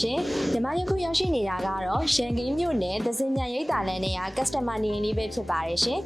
ရှင်ညီမယခုရောက်ရှိနေတာကတော့ရှန်ကင်းမြို့နယ်သစင်မြန်ရိပ်သာလန်နေရာ customer နေအိမ်လေးပဲဖြစ်ပါတယ်ရှင်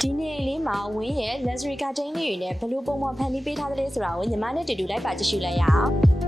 ဒီနေအိမ်လေးမှာဝင်းရဲ့ luxury curtain လေးတွေနဲ့ဘယ်လိုပုံမှန်ဖန်တီးပေးထားသလဲဆိုတာကိုညီမနဲ့တူတူလိုက်ပါကြည့်ရှုလိုက်ရအောင်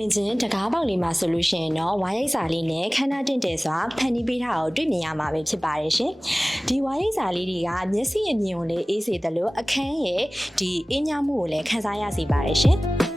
ဝင်းဝင်းချင်းတကားပေါက်လေးမှာဆိုလို့ရှိရင်တော့ဝါရိတ်စာလေးနဲ့ခန္ဓာတင့်တယ်စွာဖန်တီးပေးထားကိုတွေ့မြင်ရမှာပဲဖြစ်ပါတယ်ရှင်။ဒီဝါရိတ်စာလေးတွေကမျက်စိအမြင်ကိုလည်းအေးစေတယ်လို့အခန်းရဲ့ဒီအင်းညမှုကိုလည်းခန်းစားရစေပါတယ်ရှင်။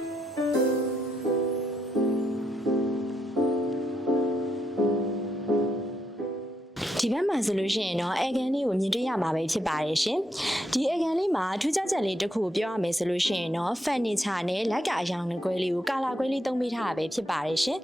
ဒီဘက်မှာဆိုလို့ရှိရင်တော့အေကန်လေးကိုမြင်တွေ့ရမှာပဲဖြစ်ပါတယ်ရှင်။ဒီအေကန်လေးမှာထူးခြားချက်လေးတစ်ခုကိုပြောရမယ်ဆိုလို့ရှိရင်တော့ furniture နဲ့လက်ကအယောင်ကွဲလေးကိုကာလာကွဲလေးသုံးပေးထားတာပဲဖြစ်ပါတယ်ရှင်။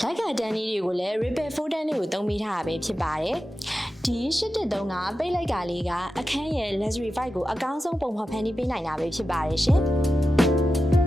လိုက်ကတန်းလေးတွေကိုလည်း repair folder လေးကိုသုံးပေးထားတာပဲဖြစ်ပါတယ်။ဒီ813ကပိတ်လိုက်ကလေးကအခန်းရဲ့ luxury vibe ကိုအကောင်းဆုံးပုံဖော်ဖန်တီးပေးနိုင်တာပဲဖြစ်ပါတယ်ရှင်။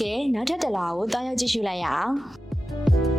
ကဲနောက်ထပ်တစ်လာကိုတောင်းရောက်ကြည့်ရှုလိုက်ရအောင်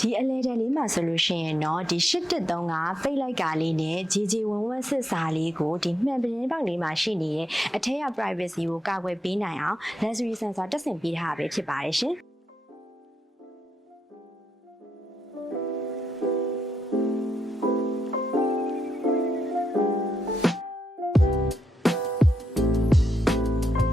ဒီအလဲတဲ့လေးမှာဆိုလို့ရှိရင်တော့ဒီ813ကပိတ်လိုက်ကာလေးနဲ့ဂျီဂျီဝဝစစ်စာလေးကိုဒီမှန်ပင်းပေါက်လေးမှာရှိနေတဲ့အထက်က privacy ကိုကာကွယ်ပေးနိုင်အောင် luxury sensor တက်ဆင်ပေးထားတာပဲဖြစ်ပါတယ်ရှင်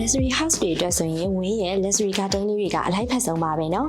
luxury house တွေအတွက်ဆိုရင်ဝင်းရဲ့ luxury garden လေးတွေကအလိုက်ဖက်ဆုံးပါပဲเนาะ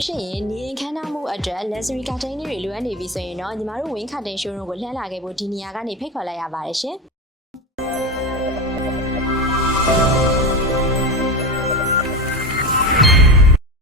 လို့ရှိရင်နေအိမ်ခန်းနာမှုအတွက် luxury garden လေးတွေလိုအပ်နေပြီဆိုရင်တော့ညီမတို့ဝင်း curtain showroom ကိုလှမ်းလာခဲ့ဖို့ဒီနေရာကနေဖိတ်ခေါ်လိုက်ရပါတယ်ရှင်။